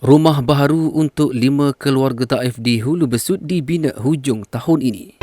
Rumah baharu untuk lima keluarga taif di Hulu Besut dibina hujung tahun ini.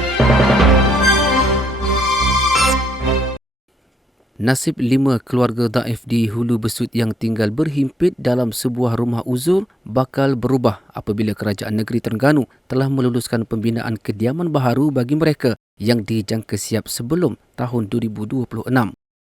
Nasib lima keluarga daif di Hulu Besut yang tinggal berhimpit dalam sebuah rumah uzur bakal berubah apabila kerajaan negeri Terengganu telah meluluskan pembinaan kediaman baharu bagi mereka yang dijangka siap sebelum tahun 2026.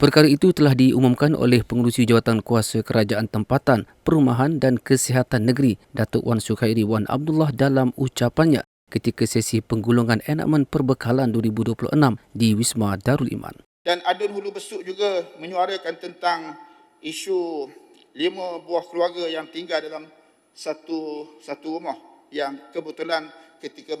Perkara itu telah diumumkan oleh pengurusi jawatan kuasa kerajaan tempatan, perumahan dan kesihatan negeri Datuk Wan Sukhairi Wan Abdullah dalam ucapannya ketika sesi penggulungan enakmen perbekalan 2026 di Wisma Darul Iman. Dan Adun Hulu Besuk juga menyuarakan tentang isu lima buah keluarga yang tinggal dalam satu satu rumah yang kebetulan ketika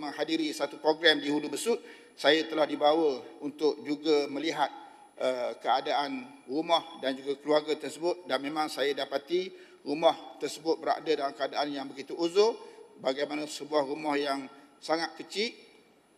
menghadiri satu program di Hulu Besut saya telah dibawa untuk juga melihat uh, keadaan rumah dan juga keluarga tersebut dan memang saya dapati rumah tersebut berada dalam keadaan yang begitu uzur bagaimana sebuah rumah yang sangat kecil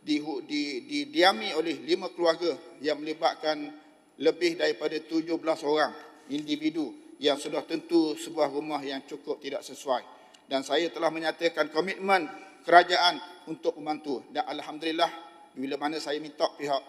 di, di, didiami oleh lima keluarga yang melibatkan lebih daripada 17 orang individu yang sudah tentu sebuah rumah yang cukup tidak sesuai. Dan saya telah menyatakan komitmen kerajaan untuk membantu. Dan Alhamdulillah, bila mana saya minta pihak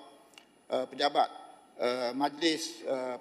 uh, pejabat uh, majlis, uh,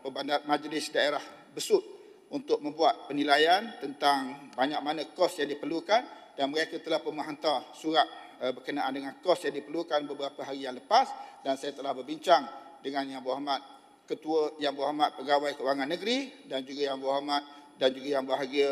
majlis daerah Besut untuk membuat penilaian tentang banyak mana kos yang diperlukan dan mereka telah pun menghantar surat Eh, berkenaan dengan kos yang diperlukan beberapa hari yang lepas dan saya telah berbincang dengan Yang Berhormat Ketua Yang Berhormat Pegawai Kewangan Negeri dan juga Yang Berhormat dan juga Yang Bahagia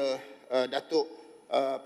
Datuk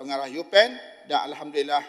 Pengarah UPEN dan Alhamdulillah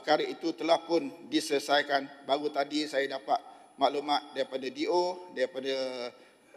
perkara itu telah pun diselesaikan. Baru tadi saya dapat maklumat daripada DO, daripada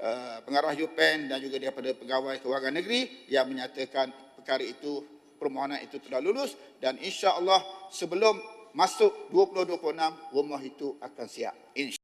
uh, Pengarah UPEN dan juga daripada Pegawai Kewangan Negeri yang menyatakan perkara itu permohonan itu telah lulus dan insya-Allah sebelum masuk 2026 rumah itu akan siap. Insya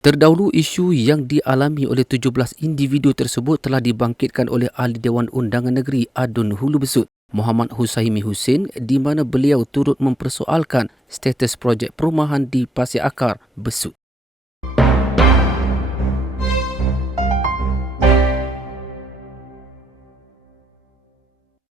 Terdahulu isu yang dialami oleh 17 individu tersebut telah dibangkitkan oleh Ahli Dewan Undangan Negeri Adun Hulu Besut Muhammad Husaimi Husin di mana beliau turut mempersoalkan status projek perumahan di Pasir Akar Besut.